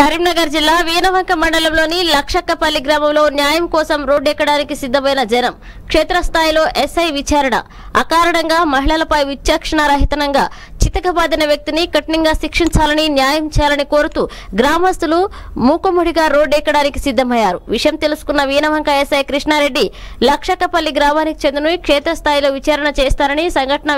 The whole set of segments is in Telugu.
కరీంనగర్ జిల్లా వీణవంక మండలంలోని లక్షక్కపల్లి గ్రామంలో న్యాయం కోసం రోడ్డెక్కడానికి సిద్ధమైన జనం క్షేత్రస్థాయిలో ఎస్ఐ విచారణ. అకారణంగా మహిళలపై విచక్షణారహితనంగా చితకబాదిన వ్యక్తిని కఠినంగా శిక్షించాలని న్యాయం చేయాలని కోరుతూ గ్రామస్తులు మూకుముడిగా రోడ్డెక్కడానికి సిద్ధమయ్యారు. విషయం తెలుసుకున్న వీణవంక ఎస్ఐ కృష్ణారెడ్డి లక్షక్కపల్లి గ్రామానికి చెందిన క్షేత్రస్థాయిలో విచారణ చేస్తారని సంఘటన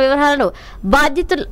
వివరాలను బాధ్యతలు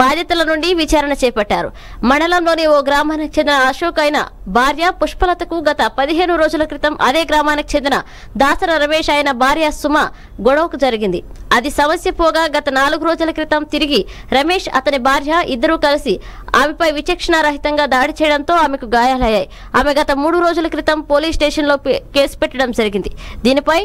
బాధ్యతల నుండి విచారణ చేపట్టారు. మండలంలోని ఓ గ్రామానికి చెందిన అశోక్ అయిన భార్య పుష్పలతకు గత పదిహేను రోజుల క్రితం అదే గ్రామానికి చెందిన దాసర రమేష్ అయిన భార్య సుమ గొడవకు జరిగింది. అది సమస్య పోగా గత నాలుగు రోజుల క్రితం తిరిగి రమేష్ అతని భార్య ఇద్దరూ కలిసి ఆమెపై విచక్షణారహితంగా దాడి చేయడంతో ఆమెకు గాయాలయ్యాయి. ఆమె గత మూడు రోజుల క్రితం పోలీస్ స్టేషన్లో కేసు పెట్టడం జరిగింది. దీనిపై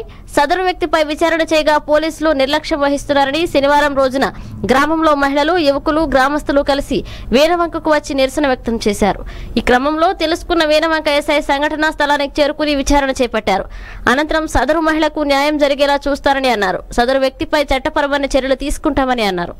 సదరు వ్యక్తిపై విచారణ చేయగా పోలీసులు నిర్లక్ష్యం వహిస్తున్నారని శనివారం రోజున గ్రామంలో మహిళలు యువకులు గ్రామస్తులు కలిసి వేనవంకకు వచ్చి నిరసన వ్యక్తం చేశారు. ఈ క్రమంలో తెలుసుకున్న వేనవంక ఎస్ఐ సంఘటనా స్థలానికి చేరుకుని విచారణ చేపట్టారు. అనంతరం సదరు మహిళకు న్యాయం జరిగేలా చూస్తారని అన్నారు. సదరు వ్యక్తిపై చట్టపరమైన చర్యలు తీసుకుంటామని అన్నారు.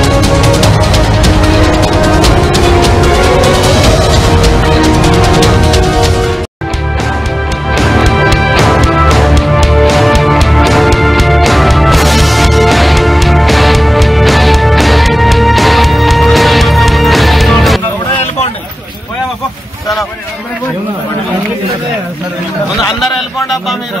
ముందు అందరు వెళ్ళిపోండి అబ్బా మీరు.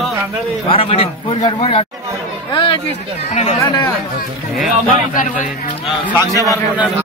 సాక్షి పడుకున్నాడు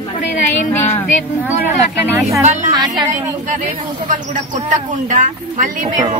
ఇప్పుడు ఇది అయింది. రేపు ఇంకోళ్ళు అట్లనే వాళ్ళు మాట్లాడారు ఇంకా రేపు కూడా కొట్టకుండా మళ్ళీ మేము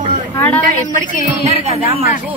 ఎప్పటికీ ఉండరు కదా మాకు.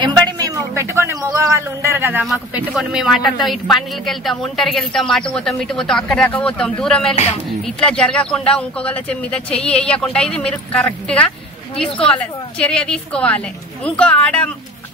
ఎంబడి మేము పెట్టుకొని మగవాళ్ళు ఉండరు కదా మాకు పెట్టుకొని మేము అటతో ఇటు పనులకి వెళ్తాం ఒంటరికి వెళ్తాం అటు పోతాం ఇటు పోతాం అక్కడ దాకా పోతాం దూరం వెళ్తాం. ఇట్లా జరగకుండా ఇంకొకళ్ళ చె- మీద చెయ్యి వేయకుండా ఇది మీరు కరెక్ట్గా తీసుకోవాలి. చర్య తీసుకోవాలి. ఇంకో ఆడ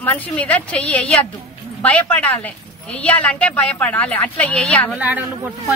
మనిషి మీద చెయ్యి వేయద్దు. భయపడాలి. వెయ్యాలంటే భయపడాలి. అట్లా వెయ్యాలి.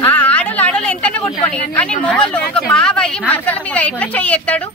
ఆ, ఆడలు ఆడలు ఎంతనే కొట్టుకొని. కానీ మొగలు ఒక బాబాయి మరకల మీద ఎట్లా చెయ్యెత్తాడు?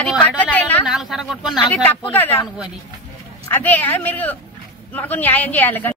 అది పద్ధతేనా? అది తప్పు కదా. అదే మీరు మాకు న్యాయం చేయాలి కదా.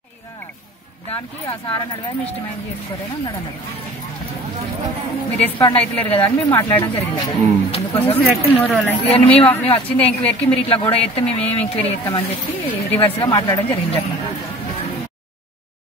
దానికి ఆ సార్ అన్నాడు కదా మీ ఇష్టమైన చేసుకోరని అన్నాడు అన్నాడు. మీరు రెస్పాండ్ అవుతలేరు కదా అని మేము మాట్లాడడం జరిగింది. అందుకోసం ఇక మేము మేము వచ్చింది ఎంక్వైరీకి మీరు ఇట్లా గొడవ చేస్తే మేము ఏం ఎంక్వైరీ చేస్తామని చెప్పి రివర్స్గా మాట్లాడడం జరిగింది అన్నమాట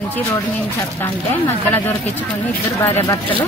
నుంచి రోడ్డు మీద చెప్తా అంటే మధ్యలో దొరికించుకుని ఇద్దరు భార్య భర్తలు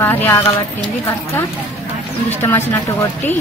భార్య ఆగబట్టింది భర్త. ఇష్టం వచ్చినట్టు కొట్టి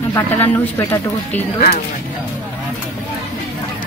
నా బట్టలన్నీ ఊసిపెట్టట్టు కొట్టిండ్రు.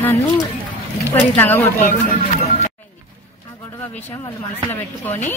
నన్ను విపరీతంగా కొట్టిండ్రు. ఆ గొడవ విషయం వాళ్ళు మనసులో పెట్టుకొని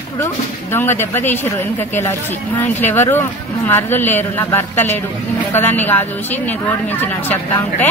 ఇప్పుడు దొంగ దెబ్బ తీసిరు వెనుకకెళ్ళి వచ్చి మా ఇంట్లో ఎవరు మా మరుదులు లేరు నా భర్త లేడు. నేను ఒక్కదాన్ని కాదు చూసి నేను రోడ్డు మించి నడిచేస్తా ఉంటే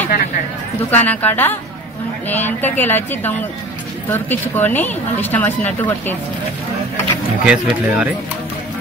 దుకాణం కాడ వెనుకకెళ్ళి వచ్చి దొంగ దొరికించుకొని వాళ్ళు ఇష్టం వచ్చినట్టు కొట్టేసి. కేసు పెట్టలేదు మరి?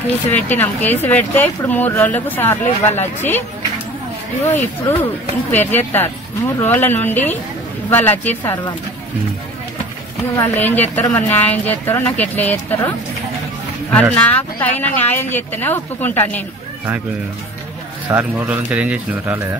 కేసు పెట్టినాం. కేసు పెడితే ఇప్పుడు మూడు రోజులకు సార్లు ఇవ్వాలి వచ్చి. ఇగో ఇప్పుడు ఇంక్వైరీ చేస్తారు. మూడు రోజుల నుండి ఇవ్వాలి వచ్చి సార్ వాళ్ళు. ఇక వాళ్ళు ఏం చేస్తారో మరి న్యాయం చేస్తారో నాకు ఎట్లా చేస్తారో. వాళ్ళు నాకు తగిన న్యాయం చేస్తేనే ఒప్పుకుంటాను నేను. సార్ మూడు రోజుల నుంచి ఏం చేసిన రాలేదా?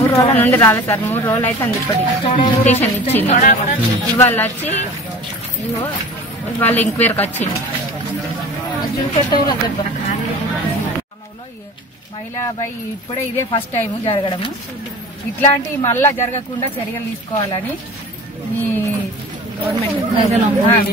మూడు రోజుల నుండి రాలేదు సార్. మూడు రోజులు అయితే అంది ఇప్పటికి. పిటిషన్ ఇచ్చింది. ఇవాళ వచ్చి ఇవాళ ఇంక్వైరీకి వచ్చింది. గ్రామంలో ఈ మహిళా బై ఇప్పుడే ఇదే ఫస్ట్ టైం జరగడము. ఇట్లాంటి మళ్ళా జరగకుండా చర్యలు తీసుకోవాలని మీ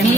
మీ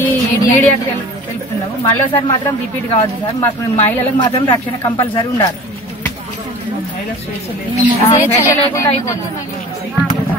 మీడియాకి తెలు- తెలుపుతున్నాము మళ్ళీసారి మాత్రం రిపీట్ కావద్దు సార్. మాకు మహిళలకు మాత్రం రక్షణ కంపల్సరీ ఉండాలి.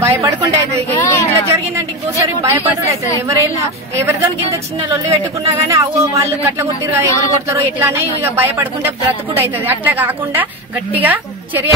భయపడుకుంటే అవుతుంది ఇట్లా జరిగిందంటే ఇంకోసారి భయపడలేదు ఎవరైనా ఎవరితో ఇంత చిన్న లొల్లి పెట్టుకున్నా గానీ అవ్వ వాళ్ళు కట్ల కొట్టిరు కదా, ఎవరు కొడతారో ఎట్లానే ఇక భయపడకుండా బ్రతుకుడు అవుతుంది. అట్లా కాకుండా గట్టిగా చర్య